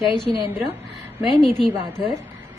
जय जिनेन्द्र, मैं Nidhi Wadhar,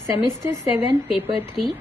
semester seven, paper three,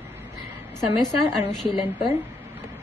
Samaysar अनुशीलन पर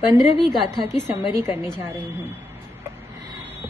पंद्रहवीं गाथा की समरी करने जा रही हूँ।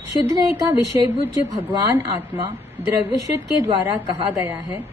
शुद्ध नय का विषयभूत जो भगवान आत्मा द्रव्यश्रुत के द्वारा कहा गया है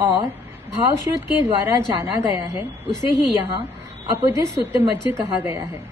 और भावश्रुत के द्वारा जाना गया है, उसे ही यहाँ अपोजित सूत्र मध्य कहा गया है।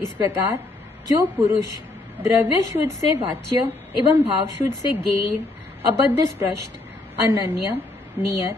इस प्रकार जो पुरुष द्रव्य शुद्ध से वाच्य एवं भाव शुद्ध से गेय, अबद्ध स्पृष्ट अनन्य नियत,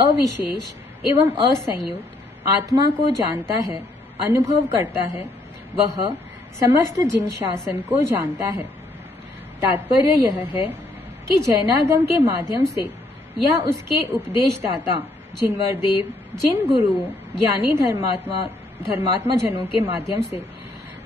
अविशेष एवं असंयुक्त आत्मा को जानता है, अनुभव करता है, वह समस्त जिन शासन को जानता है। तात्पर्य यह है कि जैनागम के माध्यम से या उसके उपदेशदाता, जिनवर देव, जिन गुरुओं, ज्ञानी धर्मात्मा धर्मात्मा जनों के माध्यम से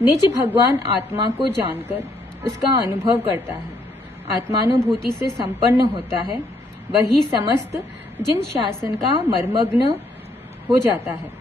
निज भगवान आत्मा को जानकर उसका अनुभव करता है, आत्मानुभूति से संपन्न होता है वही समस्त जिन शासन का मर्मग्न हो जाता है।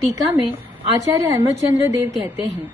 टीका में आचार्य अमरचंद्र देव कहते हैं,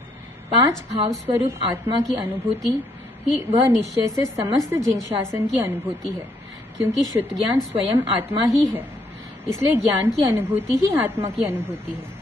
पाँच भाव स्वरूप आत्मा की अनुभूति ही वह निश्चय से समस्त जिन शासन की अनुभूति है, क्योंकि शुद्ध ज्ञान स्वयं आत्मा ही है, इसलिए ज्ञान की अनुभूति ही आत्मा की अनुभूति है।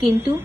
किंतु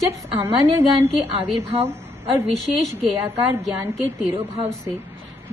जब सामान्य ज्ञान के आविर्भाव और विशेष ज्ञाकार ज्ञान के तिरोभाव से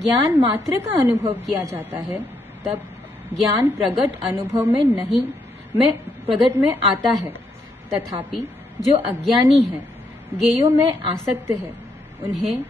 ज्ञान मात्र का अनुभव किया जाता है, तब ज्ञान प्रगट अनुभव में नहीं, में, प्रगट में आता है। तथापि जो अज्ञानी है गेयों में आसक्त है, उन्हें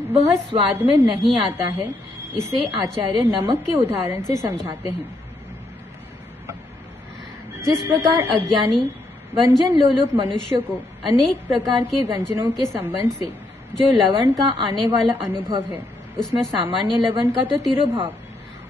वह स्वाद में नहीं आता है, इसे आचार्य नमक के उदाहरण से समझाते हैं। जिस प्रकार अज्ञानी व्यंजन लोलुप मनुष्य को अनेक प्रकार के व्यंजनों के संबंध से जो लवण का आने वाला अनुभव है उसमें सामान्य लवण का तो तिरोभाव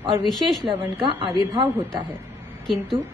और विशेष लवण का आविर्भाव होता है। किंतु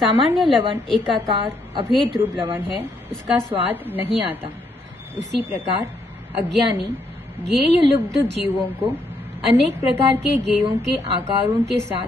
सामान्य लवण एकाकार, अभेद रूप लवण है, उसका स्वाद नहीं आता। उसी प्रकार अज्ञानी गेय लुब्ध जीवों को अनेक प्रकार के गेयों के आकारों के साथ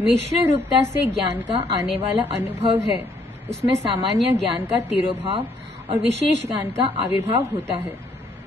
मिश्र रूपता से ज्ञान का आने वाला अनुभव है। उसमें सामान्य ज्ञान का तिरोभाव और विशेष ज्ञान का आविर्भाव होता है।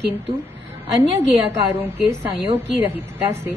किंतु अन्य ज्ञाकारों के संयोग की रहितता से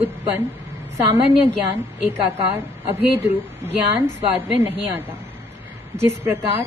उत्पन्न सामान्य ज्ञान, एकाकार अभेद रूप ज्ञान स्वाद में नहीं आता। जिस प्रकार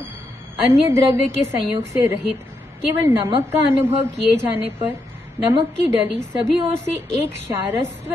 अन्य द्रव्य के संयोग से रहित केवल नमक का अनुभव किए जाने पर नमक की डली सभी ओर से एक शारस्व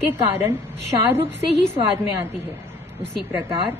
के कारण शार रूप से ही स्वाद में आती है, उसी प्रकार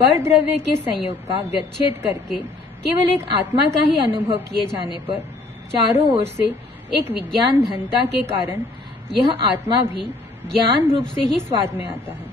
पर द्रव्य के संयोग का व्यच्छेद करके केवल एक आत्मा का ही अनुभव किए जाने पर चारों ओर से एक विज्ञान धनता के कारण यह आत्मा भी ज्ञान रूप से ही स्वाद में आता है।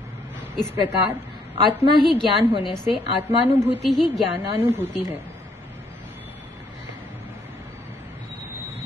इस प्रकार आत्मा ही ज्ञान होने से आत्मानुभूति ही ज्ञानानुभूति है।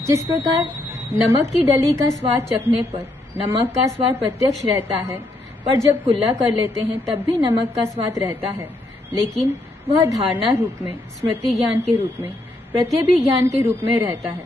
जिस प्रकार नमक की डली का स्वाद चखने पर नमक का स्वाद प्रत्यक्ष रहता है, पर जब कुल्ला कर लेते हैं तब भी नमक का स्वाद रहता है, लेकिन वह धारणा रूप में, स्मृति ज्ञान के रूप में प्रत्यभि ज्ञान के रूप में रहता है।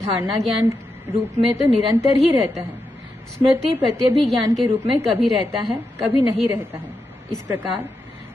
धारणा ज्ञान रूप में तो निरंतर ही रहता है। स्मृति प्रत्यभि ज्ञान के रूप में कभी रहता है, कभी नहीं रहता है। इस प्रकार,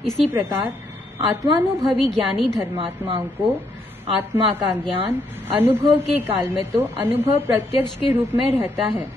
इसी प्रकार, आत्मानुभवी ज्ञानी धर्मात्माओं को आत्मा का ज्ञान, अनुभव के काल में तो अनुभव प्रत्यक्ष के रूप में रहता है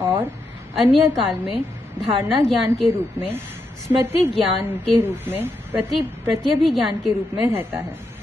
और अन्य काल में धारणा ज्ञान के रूप में, स्मृति ज्ञान के रूप में, प्रति प्रत्यभि ज्ञान के रूप में रहता है।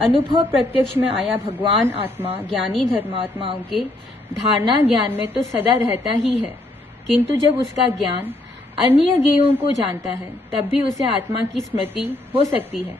अनुभव प्रत्यक्ष में आया भगवान आत्मा, ज्ञानी धर्मात्माओं के धारणा ज्ञान में तो सदा रहता ही है। किंतु जब उसका ज्ञान अन्य गेयों को जानता है, तब भी उसे आत्मा की स्मृति हो सकती है।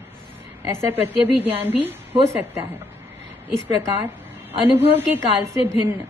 ऐसा प्रत्यभि ज्ञान भी हो सकता है। इस प्रकार अनुभव के काल से भिन्न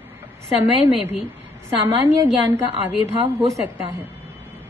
समय में भी सामान्य ज्ञान का आविर्भाव हो सकता है।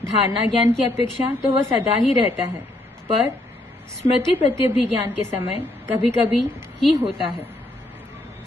धारणा ज्ञान की अपेक्षा तो वह सदा ही रहता है, पर स्मृति प्रत्यभिज्ञान के समय कभी कभी ही होता है।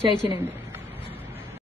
जय जिनेन्द्र।